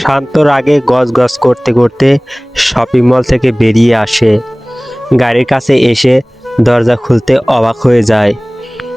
শান্তর আগে গজ গজ করতে করতে শপিং মল থেকে বেরিয়ে আসে। গাড়ির কাছে এসে দরজা খুলতে অবাক হয়ে যায়।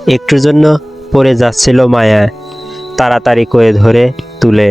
একটুর জন্য পড়ে যাচ্ছিল মায়া। তাড়াতাড়ি করে ধরে তুলে।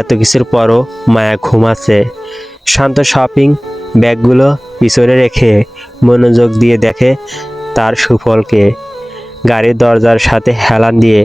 এত কিছুর পরও মায়া ঘুমাচ্ছে। শান্ত শপিং ব্যাগগুলো পিছনে রেখে মনোযোগ দিয়ে দেখে তার সুফলকে। গাড়ির দরজার সাথে হেলান দিয়ে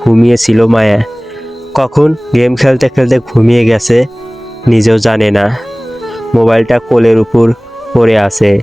ঘুমিয়েছিল মায়া। কখন গেম খেলতে খেলতে ঘুমিয়ে গেছে, নিজেও জানে না। মোবাইলটা কোলের উপর পড়ে আছে।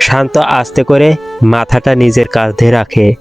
শান্ত আস্তে করে মাথাটা নিজের কাঁধে রাখে।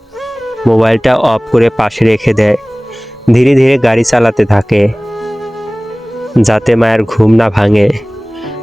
মোবাইলটা অফ করে পাশে রেখে দেয়। ধীরে ধীরে গাড়ি চালাতে থাকে। যাতে মায়ের ঘুম না ভাঙে।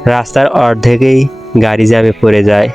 রাস্তার অর্ধেকেই গাড়ি জ্যামে পড়ে যায়।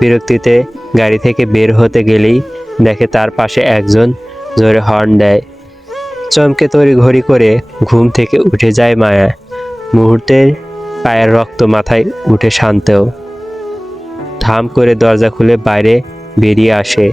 বিরক্তিতে গাড়ি থেকে বের হতে গেলেই দেখে তার পাশে একজন জোরে হর্ন দেয়। চমকে তৈরি ঘড়ি করে ঘুম থেকে উঠে যায় মায়া। মুহূর্তে পায়ের রক্ত মাথায় উঠে শান্তও ঠাম করে দরজা খুলে বাইরে বেরিয়ে আসে।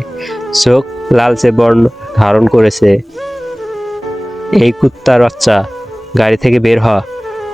চোখ লালচে বর্ণ ধারণ করেছে। এই কুত্তার বাচ্চা, গাড়ি থেকে বের হ।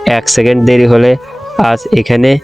এক সেকেন্ড দেরি হলে আজ এখানে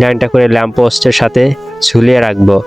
লাইনটা করে ল্যাম্পপোস্টের সাথে ঝুলিয়ে রাখব।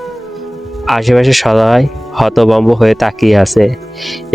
আশেপাশে সবাই হতবম্ব হয়ে তাকিয়ে আছে।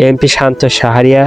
এমপি শান্ত সাহারিয়া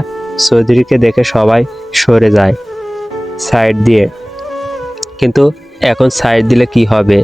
চৌধুরীকে দেখে সবাই সরে যায় সাইড দিয়ে। কিন্তু এখন সাইড দিলে কি হবে?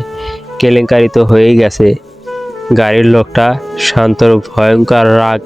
কেলেঙ্কারি তো হয়েই গেছে। গাড়ির লোকটা শান্তর ভয়ঙ্কর রাগ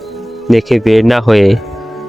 দেখে বের না হয়ে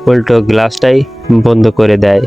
উল্টো গ্লাসটাই বন্ধ করে দেয়।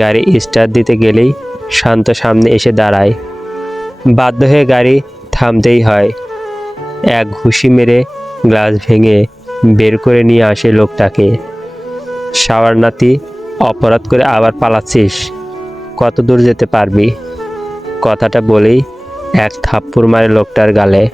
গাড়ি স্টার্ট দিতে গেলেই শান্ত সামনে এসে দাঁড়ায়। বাধ্য হয়ে গাড়ি থামতেই হয়। এক ঘুষি মেরে গ্লাস ভেঙে বের করে নিয়ে আসে লোকটাকে। শাওয়ার নাতি, অপরাধ করে আবার পালাচ্ছিস। কত দূর যেতে পারবি? কথাটা বলেই এক থাপ্পড় মারে লোকটার গালে।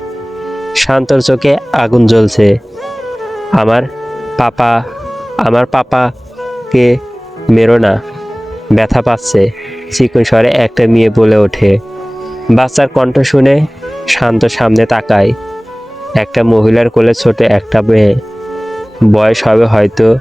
শান্তর চোখে আগুন জ্বলছে। আমার পাপা, আমার পাপাকে মেরো না। ব্যথা পাচ্ছে। চিকন স্বরে একটা মেয়ে বলে ওঠে। বাচ্চার কণ্ঠ শুনে শান্ত সামনে তাকায়। একটা মহিলার কোলে ছোট একটা মেয়ে। বয়স হবে হয়তো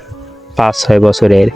পাঁচ, ছয় বছরের।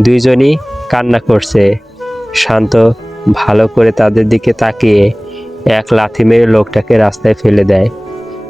দুইজনই কান্না করছে। শান্ত, ভালো করে তাদের দিকে তাকিয়ে এক লাথি মেরে লোকটাকে রাস্তায় ফেলে দেয়।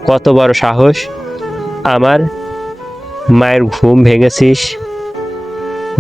কত বড় সাহস? আমার মায়ের ঘুম ভেঙেছিস?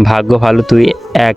ভাগ্য ভালো, তুই এক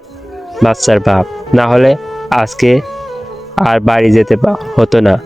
বাচ্চার বাপ। না হলে আজকে আর বাড়ি যেতে হতো না।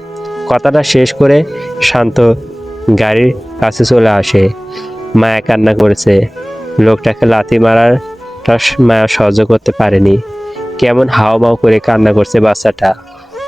কথাটা শেষ করে শান্ত গাড়ির কাছে চলে আসে। মায়া কান্না করেছে। লোকটাকে লাথি মারার টা মায়া সহ্য করতে পারেনি। কেমন হাওমাও করে কান্না করছে বাচ্চাটা।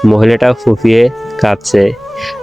মহিলাটাও ফুপিয়ে কাঁদছে।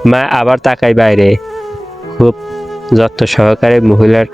মা আবার তাকায় বাইরে। খুব যত্ন সহকারে মহিলার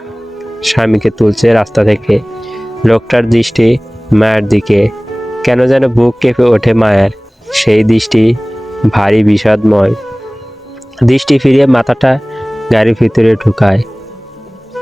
স্বামীকে তুলছে রাস্তা থেকে। লোকটার দৃষ্টি মায়ের দিকে। কেন যেন বুক কেঁপে ওঠে মায়ের। সেই দৃষ্টি ভারী বিষাদময়। দৃষ্টি ফিরিয়ে মাথাটা গাড়ির ভিতরে ঢুকায়।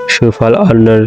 সুফল অন্যর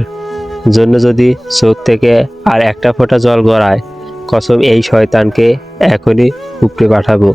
জন্য যদি চোখ থেকে আর একটা ফোঁটা জল গড়ায়, কসম এই শয়তানকে এখনই উপড়ে পাঠাবো।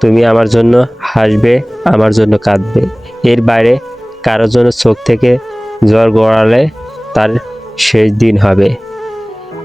তুমি আমার জন্য হাসবে, আমার জন্য কাঁদবে। এর বাইরে কারও জন্য চোখ থেকে জল গড়ালে তার শেষ দিন হবে।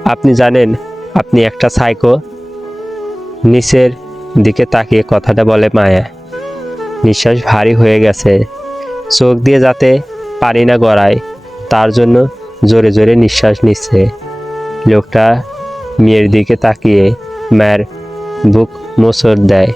আপনি জানেন, আপনি একটা সাইকো। নিচের দিকে তাকিয়ে কথাটা বলে মায়া। নিঃশ্বাস ভারী হয়ে গেছে। চোখ দিয়ে যাতে পানি না গড়ায়, তার জন্য জোরে জোরে নিঃশ্বাস নিচ্ছে। লোকটা মেয়ের দিকে তাকিয়ে মায়ের বুক মোচড় দেয়।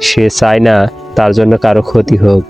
সে চায় না তার জন্য কারও ক্ষতি হোক।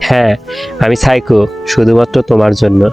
হ্যাঁ আমি সাইকো, শুধুমাত্র তোমার জন্য।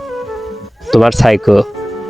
তোমার সাইকো,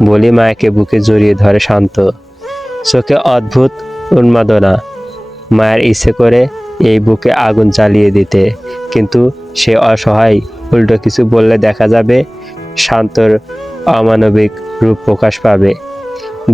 বলি মায়াকে বুকে জড়িয়ে ধরে শান্ত। চোখে অদ্ভুত উন্মাদনা। মায়ের ইচ্ছে করে এই বুকে আগুন জ্বালিয়ে দিতে। কিন্তু সে অসহায়। উল্টো কিছু বললে দেখা যাবে শান্তর অমানবিক রূপ প্রকাশ পাবে।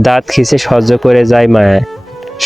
দাঁত খিসে সহ্য করে যায় মায়া।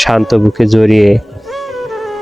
শান্ত বুকে জড়িয়ে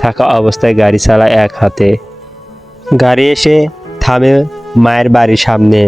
থাকা অবস্থায় গাড়ি চালায় এক হাতে। গাড়ি এসে থামে মায়ের বাড়ির সামনে।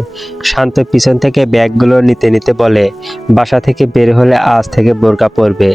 শান্ত পিছন থেকে ব্যাগগুলো নিতে নিতে বলে, বাসা থেকে বের হলে আজ থেকে বোরকা পরবে।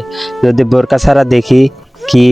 যদি বোরকা ছাড়া দেখি কি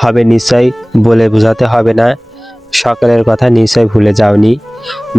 হবে নিশ্চয় বলে বোঝাতে হবে না। সকালের কথা নিশ্চয় ভুলে যাওনি।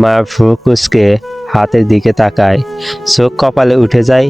মা কুচকে হাতের দিকে তাকায়। চোখ কপালে উঠে যায়,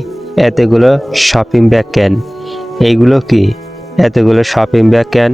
এতগুলো শপিং ব্যাগ কেন? এইগুলো কি? এতগুলো শপিং ব্যাগ কেন?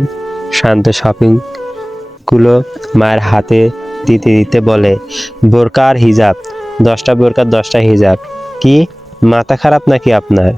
শান্ত শপিংগুলো মায়ের হাতে দিতে দিতে বলে বোরকা আর হিজাব, দশটা বোরকা, দশটা হিজাব। কি? মাথা খারাপ নাকি আপনার?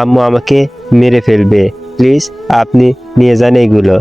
আম্মু আমাকে মেরে ফেলবে, প্লিজ আপনি নিয়ে যান এইগুলো।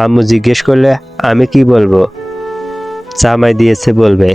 আম্মু জিজ্ঞেস করলে, আমি কি বলব? জামাই দিয়েছে বলবে,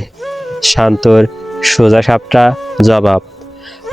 শান্তর সোজা সাপটা জবাব।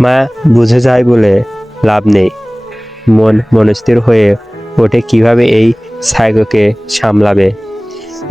মা বুঝে যায় বলে লাভ নেই। মন মনস্থির হয়ে ওঠে কীভাবে এই সাইকোকে সামলাবে।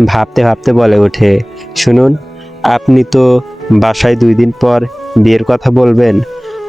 ভাবতে ভাবতে বলে ওঠে, শুনুন, আপনি তো বাসায় দুই দিন পর বিয়ের কথা বলবেন।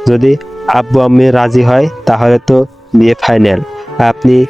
যদি আব্বু আম্মি রাজি হয়, তাহলে তো বিয়ে ফাইনাল। আপনি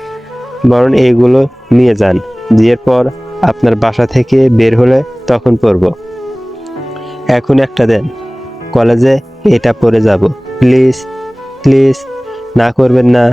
বরং এইগুলো নিয়ে যান। বিয়ের পর আপনার বাসা থেকে বের হলে তখন পরব। এখন একটা দেন। কলেজে এটা পরে যাব। প্লিজ প্লিজ, না করবেন না।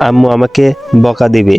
আম্মু আমাকে বকা দিবে।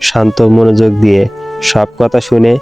শান্ত মনোযোগ দিয়ে সব কথা শুনে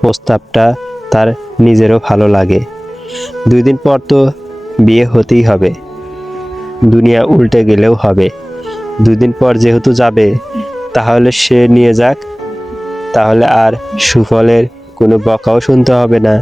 প্রস্তাবটা তার নিজেরও ভালো লাগে। দুই দিন পর তো বিয়ে হতেই হবে। দুনিয়া উল্টে গেলেও হবে। দুদিন পর যেহেতু যাবে তাহলে সে নিয়ে যাক। তাহলে আর সুফলের কোনো বকাও শুনতে হবে না।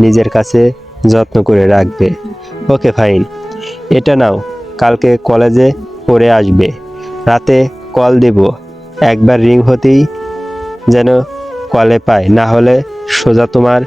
নিজের কাছে যত্ন করে রাখবে। Okay, fine. এটা নাও, কালকে কলেজে পড়ে আসবে। রাতে কল দেব। একবার রিং হতেই যেন কলে পায়, না হলে সোজা তোমার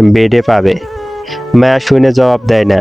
বেডে পাবে। মায়া শুনে জবাব দেয় না।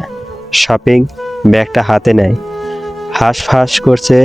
শপিং ব্যাগটা হাতে নেয়। হাঁস ফাঁস করছে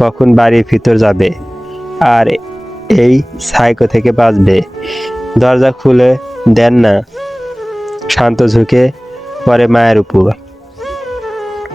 কখন বাড়ির ভিতর যাবে? আর এই সাইকো থেকে বাঁচবে? দরজা খুলে দেন না। শান্ত ঝুঁকে পরে মায়ের উপর।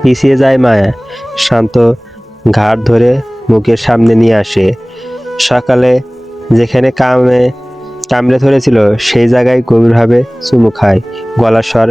পিছিয়ে যায় মায়া। শান্ত ঘাট ধরে মুখের সামনে নিয়ে আসে। সকালে যেখানে কামে কামড়ে ধরেছিল, সেই জায়গায় গভীরভাবে চুমু খায়। গলার স্বর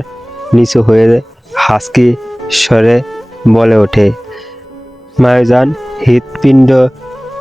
নিচু হয়ে হাসকি স্বরে বলে ওঠে। মায়জান হৃৎপিণ্ড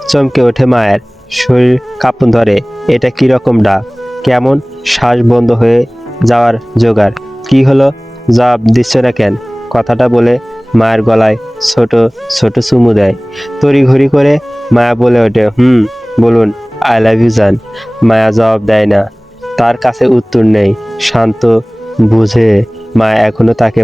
চমকে ওঠে মায়ের। শরীর কাঁপন ধরে, এটা কি রকম ডাক কেমন শ্বাস বন্ধ হয়ে যাওয়ার জোগাড়? কি হলো? জবাব দিচ্ছ না কেন? কথাটা বলে মায়ের গলায় ছোট ছোট চুমু দেয়। তড়িঘড়ি করে মায়া বলে ওঠে, হুম, বলুন আই লাভ ইউ জান। মায়া জবাব দেয় না। তার কাছে উত্তর নেই। শান্ত বুঝে মায়া এখনও তাকে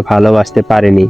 ভালোবাসতে পারেনি।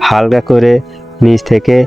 হালকা করে নিচ থেকে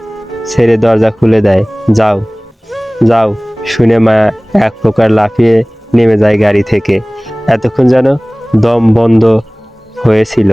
ছেড়ে দরজা খুলে দেয়। যাও যাও, শুনে মায়া এক প্রকার লাফিয়ে নেমে যায় গাড়ি থেকে। এতক্ষণ যেন দম বন্ধ হয়েছিল।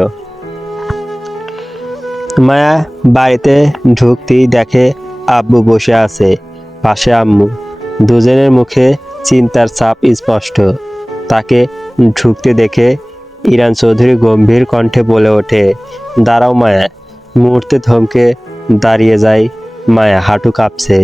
মায়া বাড়িতে ঢুকতেই দেখে আব্বু বসে আছে, পাশে আম্মু। দুজনের মুখে চিন্তার ছাপ স্পষ্ট। তাকে ঢুকতে দেখে ইরান চৌধুরী গম্ভীর কণ্ঠে বলে ওঠে, দাঁড়াও মায়া। মুহূর্তে থমকে দাঁড়িয়ে যায় মায়া হাঁটু কাঁপছে,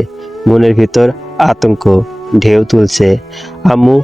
মনের ভিতর আতঙ্ক, ঢেউ তুলছে। আম্মু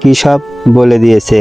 কী সব বলে দিয়েছে?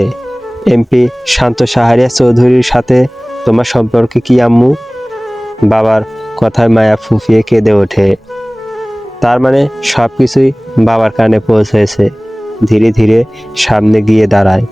এমপি শান্ত সাহারিয়া চৌধুরীর সাথে তোমার সম্পর্কে কি, আম্মু? বাবার কথায় মায়া ফুফিয়ে কেঁদে ওঠে। তার মানে সব কিছুই বাবার কানে পৌঁছেছে। ধীরে ধীরে সামনে গিয়ে দাঁড়ায়।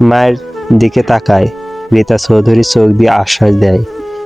মায়ের দিকে তাকায়। রীতা চৌধুরী চোখ দিয়ে আশ্বাস দেয়।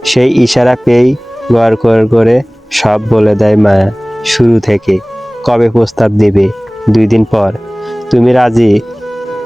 সেই ইশারা পেয়েই গড় করে করে সব বলে দেয় মায়া শুরু থেকে। কবে প্রস্তাব দিবে? দুই দিন পর। তুমি রাজি?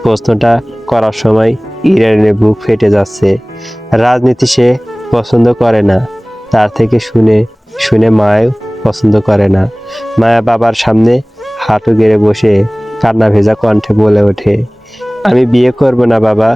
প্রশ্নটা করার সময় ইরানের বুক ফেটে যাচ্ছে। রাজনীতি সে পছন্দ করে না। তার থেকে শুনে শুনে মায়ও পছন্দ করে না। মায়া বাবার সামনে হাঁটু গেড়ে বসে কান্না ভেজা কণ্ঠে বলে ওঠে, আমি বিয়ে করব না বাবা।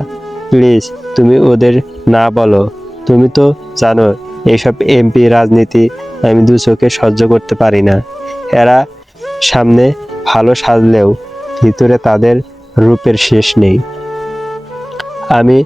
প্লিজ, তুমি ওদের না বলো। তুমি তো জানো এইসব এমপি রাজনীতি আমি দু চোখে সহ্য করতে পারি না। এরা সামনে ভালো সাজলেও ভিতরে তাদের রূপের শেষ নেই। আমি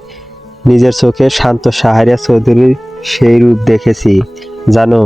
নিজের চোখে শান্ত সাহারিয়া চৌধুরীর সেই রূপ দেখেছি। জানো,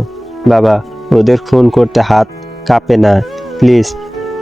বাবা, ওদের ফোন করতে হাত কাঁপে না। প্লিজ,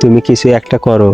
তুমি কিছু একটা করো।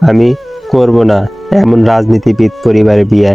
আমি করব না, এমন রাজনীতিবিদ পরিবারের বিয়ে।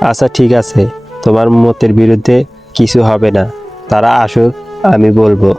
আচ্ছা ঠিক আছে, তোমার মতের বিরুদ্ধে কিছু হবে না। তারা আসুক, আমি বলব।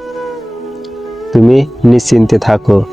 তুমি নিশ্চিন্তে থাকো।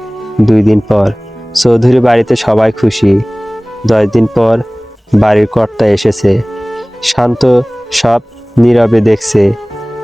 দুই দিন পর চৌধুরী বাড়িতে সবাই খুশি। দশ দিন পর বাড়ির কর্তা এসেছে। শান্ত, সব নীরবে দেখছে।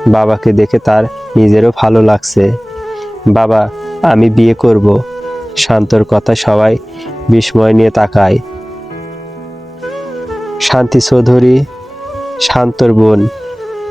বাবাকে দেখে তার নিজেরও ভালো লাগছে। বাবা, আমি বিয়ে করব। শান্তর কথা সবাই বিস্ময় নিয়ে তাকায়। শান্তি চৌধুরী, শান্তর বোন।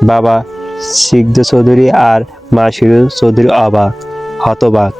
বাবা সিদ্ধ চৌধুরী আর মা শিরু চৌধুরী অবাক হতবাক।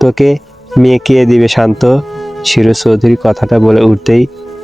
তোকে মেয়ে কে দিবে শান্ত। শিরু চৌধুরী কথাটা বলে উঠতেই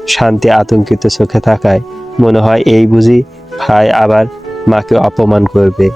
শান্তি আতঙ্কিত চোখে থাকায় মনে হয় এই বুঝি ভাই আবার মাকে অপমান করবে।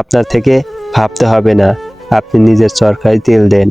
আপনার থেকে ভাবতে হবে না, আপনি নিজের চরকায় তেল দেন।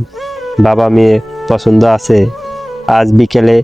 বাবা মেয়ে পছন্দ আছে, আজ বিকেলে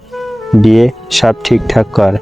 বিয়ে সব ঠিকঠাক কর।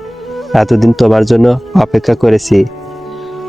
এতদিন তোমার জন্য অপেক্ষা করেছি।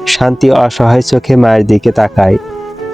শান্তি অসহায় চোখে মায়ের দিকে তাকায়।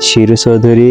শিরু চৌধুরী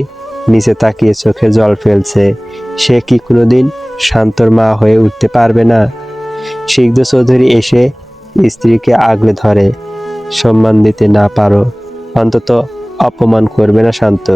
নিচে তাকিয়ে চোখে জল ফেলছে। সে কি কোনোদিন শান্তর মা হয়ে উঠতে পারবে না? সিদ্ধ চৌধুরী এসে স্ত্রীকে আগলে ধরে, সম্মান দিতে না পারো, অন্তত অপমান করবে না শান্ত।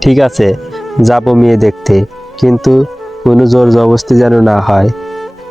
ঠিক আছে, যাব মেয়ে দেখতে, কিন্তু কোনো জোর জবস্তি যেন না হয়।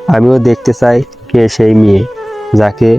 আমিও দেখতে চাই কে সেই মেয়ে, যাকে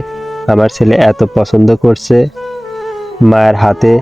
আমার ছেলে এত পছন্দ করছে। মায়ের হাতে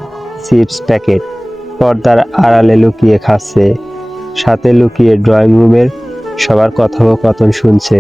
চিপস প্যাকেট, পর্দার আড়ালে লুকিয়ে খাচ্ছে। সাথে লুকিয়ে ড্রয়িং রুমের সবার কথোপকথন শুনছে।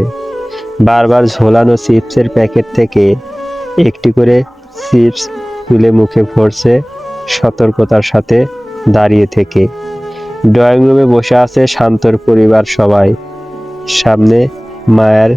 বারবার ঝোলানো চিপসের প্যাকেট থেকে একটি করে চিপস তুলে মুখে ভরছে সতর্কতার সাথে দাঁড়িয়ে থেকে। ড্রয়িং রুমে বসে আছে শান্তর পরিবার সবাই। সামনে মায়ের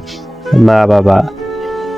মা বাবা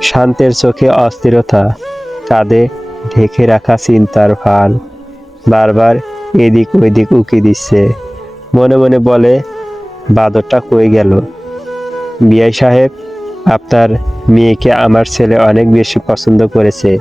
শান্তের চোখে অস্থিরতা, কাঁধে ঢেকে রাখা চিন্তার ভার বারবার এদিক ওইদিক উকি দিচ্ছে। মনে মনে বলে, বাদরটা কই গেল? বিআই সাহেব, আপনার মেয়েকে আমার ছেলে অনেক বেশি পছন্দ করেছে।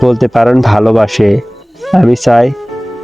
বলতে পারেন ভালোবাসে। আমি চাই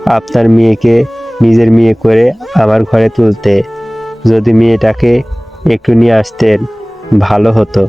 আপনার মেয়েকে নিজের মেয়ে করে আমার ঘরে তুলতে। যদি মেয়েটাকে একটু নিয়ে আসতেন, ভালো হতো।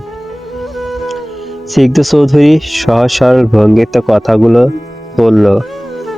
সিদ্ধ চৌধুরী সহজ সরল ভঙ্গিতে কথাগুলো বলল,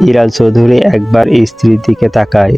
ইরান চৌধুরী একবার স্ত্রীর দিকে তাকায়।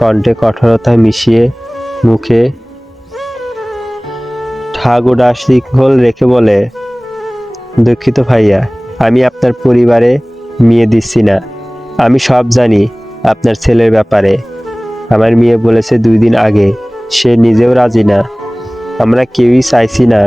কণ্ঠে কঠোরতা মিশিয়ে মুখে ঠাগুডা শিখল রেখে বলে, দুঃখিত ভাইয়া, আমি আপনার পরিবারে মেয়ে দিচ্ছি না। আমি সব জানি আপনার ছেলের ব্যাপারে। আমার মেয়ে বলেছে দুই দিন আগে, সে নিজেও রাজি না। আমরা কেউই চাইছি না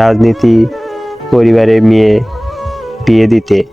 রাজনীতি পরিবারে মেয়ে বিয়ে দিতে।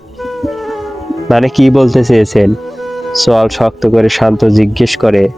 মানে কি বলতে চেয়েছেন? চল শক্ত করে শান্ত জিজ্ঞেস করে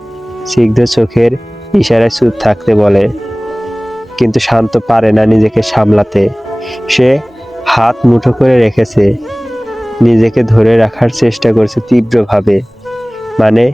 সিগ্ধ চোখের ইশারায় চুপ থাকতে বলে। কিন্তু শান্ত পারে না নিজেকে সামলাতে। সে হাত মুঠো করে রেখেছে। নিজেকে ধরে রাখার চেষ্টা করছে তীব্রভাবে। মানে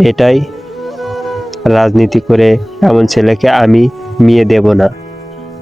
এটাই রাজনীতি করে এমন ছেলেকে আমি মেয়ে দেব না।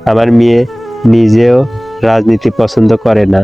আমার মেয়ে নিজেও রাজনীতি পছন্দ করে না।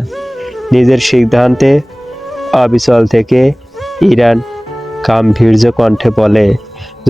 নিজের সিদ্ধান্তে অবিচল থেকে ইরান গাম্ভীর্য কণ্ঠে বলে,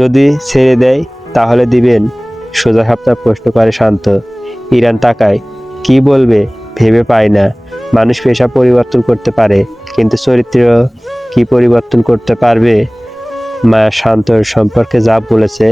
যদি ছেড়ে দেয় তাহলে দিবেন? সোজা সাপটা প্রশ্ন করে শান্ত। ইরান তাকায়, কি বলবে? ভেবে পায় না। মানুষ পেশা পরিবর্তন করতে পারে, কিন্তু চরিত্র কি পরিবর্তন করতে পারবে? মায়া শান্তর সম্পর্কে যা বলেছে,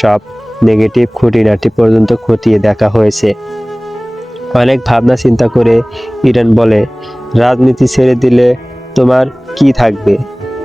সব নেগেটিভ খুঁটিনাটি পর্যন্ত খতিয়ে দেখা হয়েছে। অনেক ভাবনা চিন্তা করে ইরান বলে, রাজনীতি ছেড়ে দিলে তোমার কি থাকবে?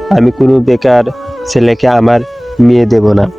আমি কোনো বেকার ছেলেকে আমার মেয়ে দেব না।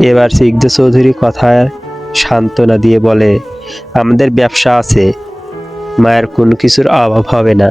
এবার সিগ্ধ চৌধুরী কথায় সান্ত্বনা দিয়ে বলে, আমাদের ব্যবসা আছে, মায়ের কোনো কিছুর অভাব হবে না।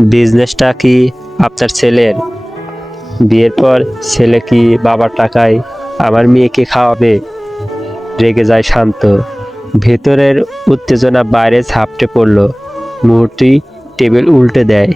বিজনেসটা কি আপনার ছেলের? বিয়ের পর ছেলে কি বাবার টাকায় আমার মেয়েকে খাওয়াবে? রেগে যায় শান্ত। ভেতরের উত্তেজনা বাইরে ঝাপটে পড়ল। মুহূর্তেই টেবিল উল্টে দেয়।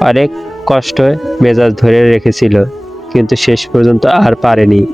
অনেক কষ্ট মেজাজ ধরে রেখেছিল, কিন্তু শেষ পর্যন্ত আর পারেনি।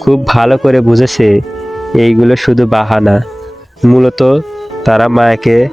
খুব ভালো করে বুঝেছে, এইগুলো শুধু বাহানা। মূলত তারা মায়াকে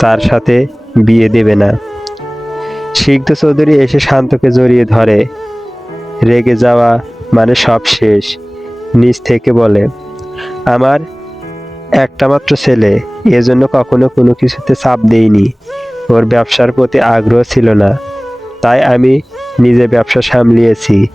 তার সাথে বিয়ে দেবে না। সিদ্ধ চৌধুরী এসে শান্তকে জড়িয়ে ধরে। রেগে যাওয়া মানে সব শেষ। নিজ থেকে বলে, আমার একটা মাত্র ছেলে, এজন্য কখনো কোনো কিছুতে চাপ দেইনি। ওর ব্যবসার প্রতি আগ্রহ ছিল না। তাই আমি নিজে ব্যবসা সামলিয়েছি।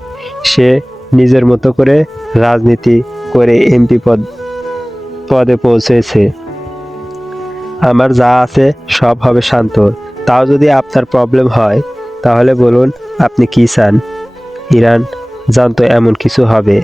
সে নিজের মতো করে রাজনীতি করে এমপি পদ, পদে পৌঁছেছে। আমার যা আছে সব হবে শান্ত। তাও যদি আপনার প্রবলেম হয়, তাহলে বলুন আপনি কি চান? ইরান জানতো এমন কিছু হবে।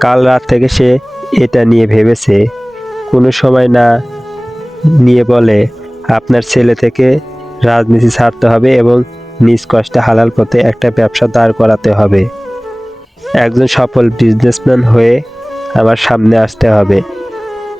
কাল রাত থেকে সে এটা নিয়ে ভেবেছে। কোনো সময় না নিয়ে বলে, আপনার ছেলে থেকে রাজনীতি ছাড়তে হবে এবং নিজ কষ্টে হালাল পথে একটা ব্যবসা দাঁড় করাতে হবে। একজন সফল বিজনেসম্যান হয়ে আমার সামনে আসতে হবে।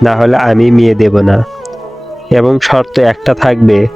না হলে আমি মেয়ে দেব না। এবং শর্ত একটা থাকবে,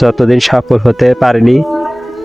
যতদিন সফল হতে পারেনি,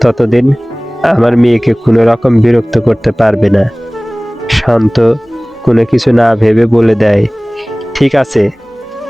ততদিন আমার মেয়েকে কোনো রকম বিরক্ত করতে পারবে না। শান্ত কোনো কিছু না ভেবে বলে দেয়। ঠিক আছে,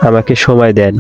আমাকে সময় দেন।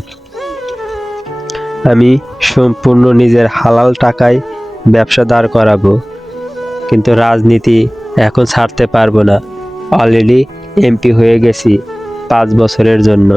আমি সম্পূর্ণ নিজের হালাল টাকায় ব্যবসা দাঁড় করাবো, কিন্তু রাজনীতি এখন ছাড়তে পারব না। অলরেডি এমপি হয়ে গেছি পাঁচ বছরের জন্য।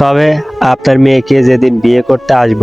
তবে আপনার মেয়েকে যেদিন বিয়ে করতে আসব,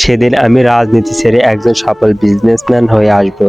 সেদিন আমি রাজনীতি ছেড়ে একজন সফল বিজনেসম্যান হয়ে আসব।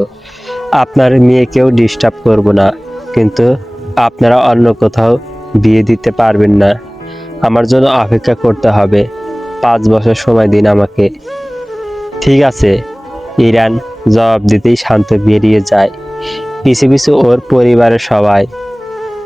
আপনার মেয়েকেও ডিস্টার্ব করব না, কিন্তু আপনারা অন্য কোথাও বিয়ে দিতে পারবেন না। আমার জন্য অপেক্ষা করতে হবে। পাঁচ বছর সময় দিন আমাকে। ঠিক আছে, ইরান জবাব দিতেই শান্ত বেরিয়ে যায়। পিছু পিছু ওর পরিবারের সবাই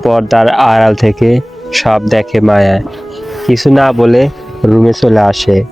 পর্দার আড়াল থেকে সব দেখে মায়া। কিছু না বলে রুমে চলে আসে।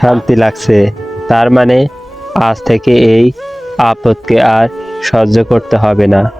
শান্তি লাগছে। তার মানে আজ থেকে এই আপদকে আর সহ্য করতে হবে না।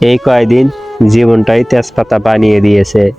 এই কয়দিন জীবনটাই তেজপাতা বানিয়ে দিয়েছে।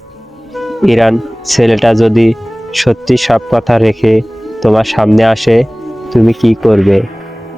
ইরান, ছেলেটা যদি সত্যি সব কথা রেখে তোমার সামনে আসে, তুমি কি করবে?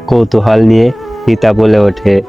কৌতূহল নিয়ে রীতা বলে ওঠে।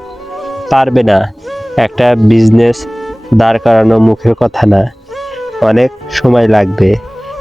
পারবে না, একটা বিজনেস দাঁড় করানো মুখের কথা না। অনেক সময় লাগবে,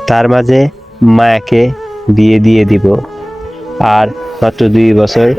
তার মাঝে মায়াকে বিয়ে দিয়ে দিব। আর মাত্র দুই বছর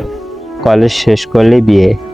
কলেজ শেষ করলে বিয়ে।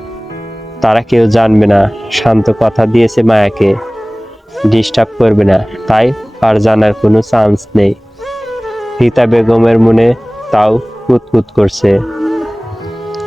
তারা কেউ জানবে না। শান্ত কথা দিয়েছে মায়াকে। ডিস্টার্ব করবে না। তাই আর জানার কোনো চান্স নেই। রীতা বেগমের মনে তাও কুতকুত করছে।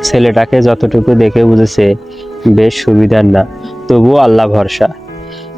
ছেলেটাকে যতটুকু দেখে বুঝেছে, বেশ সুবিধার না। তবুও আল্লাহ ভরসা।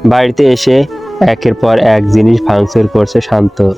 বাড়িতে এসে একের পর এক জিনিস ভাঙচুর করছে শান্ত।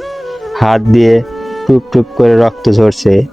হাত দিয়ে টুপ টুপ করে রক্ত ঝরছে।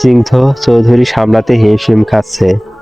সিংহ চৌধুরী সামলাতে হিমশিম খাচ্ছে।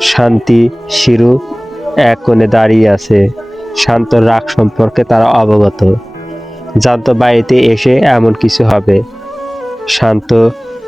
শান্তি, শিরু এক কোণে দাঁড়িয়ে আছে। শান্ত রাগ সম্পর্কে তারা অবগত। জানতো বাড়িতে এসে এমন কিছু হবে। শান্ত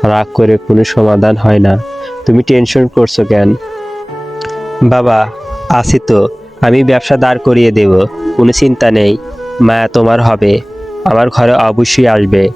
রাগ করে কোনো সমাধান হয় না। তুমি টেনশন করছ কেন? বাবা, আছি তো। আমি ব্যবসা দাঁড় করিয়ে দেব। কোনো চিন্তা নেই। মায়া তোমার হবে। আমার ঘরে অবশ্যই আসবে।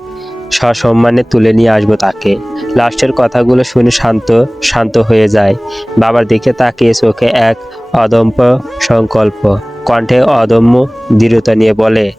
সসম্মানে তুলে নিয়ে আসব তাকে। লাস্টের কথাগুলো শুনে শান্ত শান্ত হয়ে যায়। বাবার দিকে তাকিয়ে চোখে এক অদম্য সংকল্প। কণ্ঠে অদম্য দৃঢ়তা নিয়ে বলে,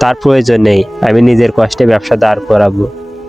তার প্রয়োজন নেই, আমি নিজের কষ্টে ব্যবসা দাঁড় করাবো।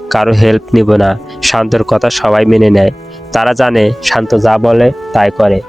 কারও হেল্প নিব না। শান্তর কথা সবাই মেনে নেয়। তারা জানে শান্ত যা বলে তাই করে।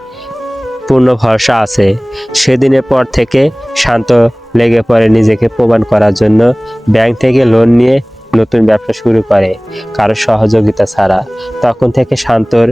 পূর্ণ ভরসা আছে। সেদিনের পর থেকে শান্ত লেগে পড়ে নিজেকে প্রমাণ করার জন্য। ব্যাংক থেকে লোন নিয়ে নতুন ব্যবসা শুরু করে কারও সহযোগিতা ছাড়া। তখন থেকে শান্তর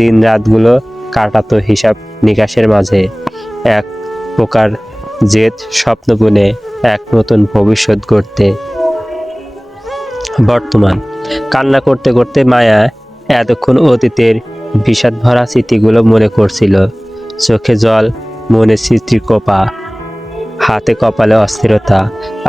দিন রাতগুলো কাটাতো হিসাব নিকাশের মাঝে। এক প্রকার জেদ স্বপ্ন বুনে এক নতুন ভবিষ্যৎ গড়তে। বর্তমান কান্না করতে করতে মায়া এতক্ষণ অতীতের বিষাদ ভরা স্মৃতিগুলো মনে করছিল। চোখে জল মনে স্মৃতির কোপা, হাতে কপালে অস্থিরতা।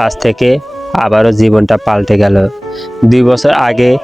আজ থেকে আবারও জীবনটা পাল্টে গেল। দুই বছর আগে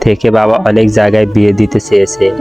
থেকে বাবা অনেক জায়গায় বিয়ে দিতে চেয়েছে।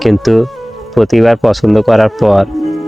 কিন্তু প্রতিবার পছন্দ করার পর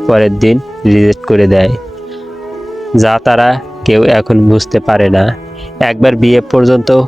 পরের দিন রিজেক্ট করে দেয়। যা তারা কেউ এখন বুঝতে পারে না। একবার বিয়ে পর্যন্ত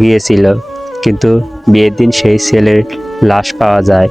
গিয়েছিল, কিন্তু বিয়ের দিন সেই ছেলের লাশ পাওয়া যায়।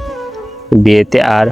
বিয়েতে আর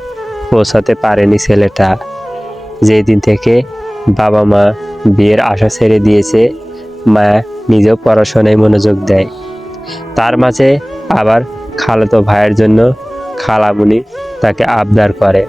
পৌঁছাতে পারেনি ছেলেটা। যেই দিন থেকে বাবা মা বিয়ের আশা ছেড়ে দিয়েছে মা নিজেও পড়াশোনায় মনোযোগ দেয়। তার মাঝে আবার খালাতো ভাইয়ের জন্য খালামুনি তাকে আবদার করে।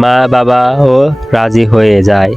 মা বাবাও রাজি হয়ে যায়।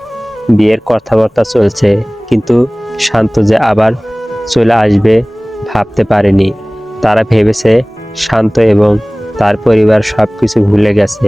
বিয়ের কথাবার্তা চলছে, কিন্তু শান্ত যে আবার চলে আসবে ভাবতে পারেনি। তারা ভেবেছে শান্ত এবং তার পরিবার সব কিছু ভুলে গেছে,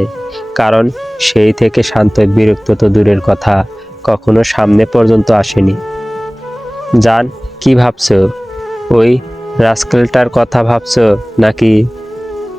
কারণ সেই থেকে শান্ত বিরক্ত তো দূরের কথা। কখনো সামনে পর্যন্ত আসেনি। যান কি ভাবছ? ওই রাস্কেলটার কথা ভাবছ নাকি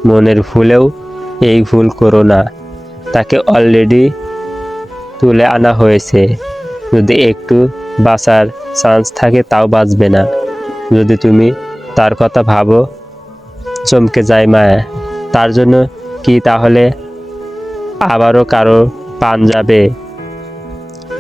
মনের ভুলেও? এই ভুল করো না। তাকে অলরেডি তুলে আনা হয়েছে। যদি একটু বাঁচার চান্স থাকে তাও বাঁচবে না। যদি তুমি তার কথা ভাবো, চমকে যায় মায়া। তার জন্য কি তাহলে আবারও কারও পান যাবে?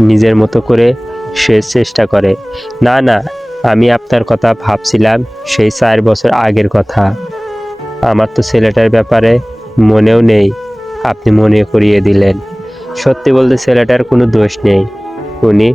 নিজের মতো করে সে চেষ্টা করে। না না, আমি আপনার কথা ভাবছিলাম, সেই চার বছর আগের কথা। আমার তো ছেলেটার ব্যাপারে মনেও নেই, আপনি মনে করিয়ে দিলেন। সত্যি বলতে ছেলেটার কোনো দোষ নেই। উনি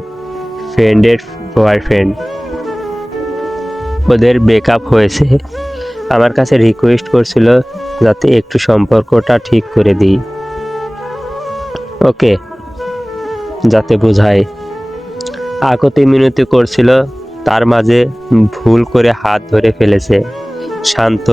ফ্রেন্ডের বয়ফ্রেন্ড। ওদের ব্রেকআপ হয়েছে। আমার কাছে রিকোয়েস্ট করছিল যাতে একটু সম্পর্কটা ঠিক করে দিই। ওকে। যাতে বোঝায়। আকতি মিনতি করছিল, তার মাঝে ভুল করে হাত ধরে ফেলেছে। শান্ত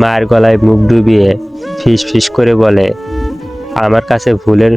মায়ের গলায় মুখ ডুবিয়ে ফিস ফিস করে বলে, আমার কাছে ভুলের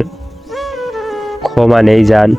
ক্ষমা নেই যান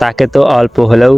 তাকে তো অল্প হলেও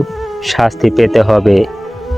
শাস্তি পেতে হবে।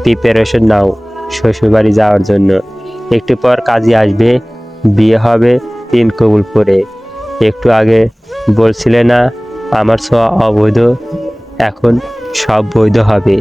প্রিপারেশন নাও শ্বশুরবাড়ি যাওয়ার জন্য। একটু পর কাজে আসবে, বিয়ে হবে তিন কবুল করে। একটু আগে বলছিলে না আমার ছোঁয়া অবৈধ, এখন সব বৈধ হবে।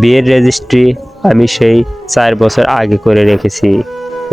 বিয়ের রেজিস্ট্রি আমি সেই চার বছর আগে করে রেখেছি।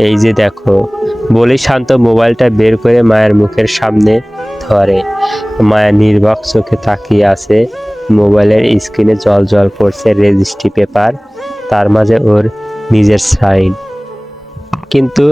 এই যে দেখো, বলে শান্ত মোবাইলটা বের করে মায়ের মুখের সামনে ধরে। মায়া নির্বাক চোখে তাকিয়ে আছে, মোবাইলের স্ক্রিনে জল জল করছে রেজিস্ট্রি পেপার তার মাঝে ওর নিজের সাইন কিন্তু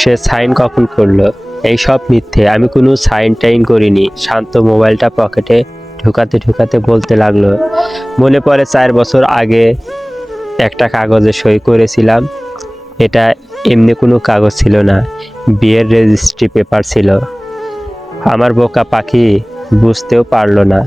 সে সাইন কখন করল? এই সব মিথ্যে। আমি কোনো সাইন টাইন করিনি। শান্ত মোবাইলটা পকেটে ঢুকাতে ঢুকাতে বলতে লাগল, মনে পড়ে চার বছর আগে একটা কাগজে সই করেছিলাম। এটা এমনি কোনো কাগজ ছিল না। বিয়ের রেজিস্ট্রি পেপার ছিল। আমার বোকা পাখি বুঝতেও পারল না।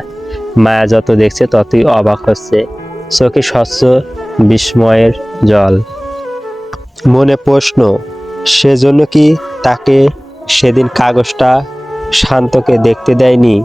মায়া যত দেখছে ততই অবাক হচ্ছে। চোখে স্বচ্ছ বিস্ময়ের জল। মনে প্রশ্ন, সেজন্য কি তাকে সেদিন কাগজটা শান্তকে দেখতে দেয়নি।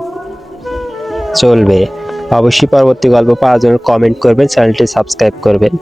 চলবে। অবশ্যই পরবর্তী গল্প পাওয়ার জন্য কমেন্ট করবেন, চ্যানেলটি সাবস্ক্রাইব করবেন।